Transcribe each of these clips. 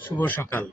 শুভ সকাল।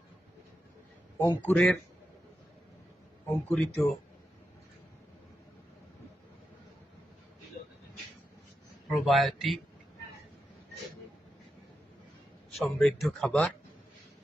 অঙ্কুরের অঙ্কুরিত প্রোবায়োটিক সমৃদ্ধ খাবার।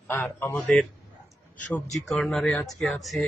আর আমাদের সবজি কর্নারে আজকে আছে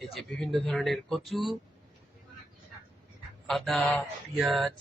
এই যে বিভিন্ন ধরনের কচু, আদা, পেঁয়াজ,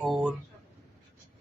ওল,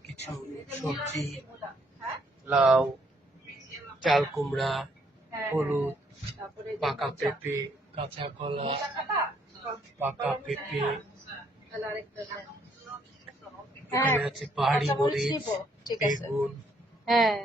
কিছু সবজি, লাউ চাল কুমড়া হলুদ পাকা পেঁপে কাঁচা কলা পাকা? পেঁপে। এখানে আছে পাহাড়ি মরিচ। বেগুন। হ্যাঁ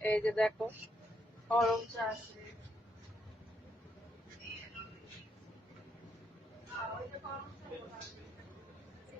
এই যে দেখো আছে।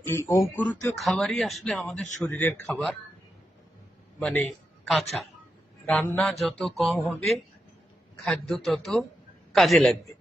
এই অঙ্কুরিত খাবারই আসলে আমাদের শরীরের খাবার মানে কাঁচা। রান্না যত কম হবে, খাদ্য তত কাজে লাগবে।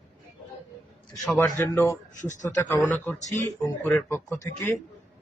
সবার জন্য সুস্থতা কামনা করছি অঙ্কুরের পক্ষ থেকে,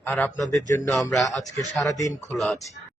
আর আপনাদের জন্য আমরা আজকে সারাদিন খোলা আছি।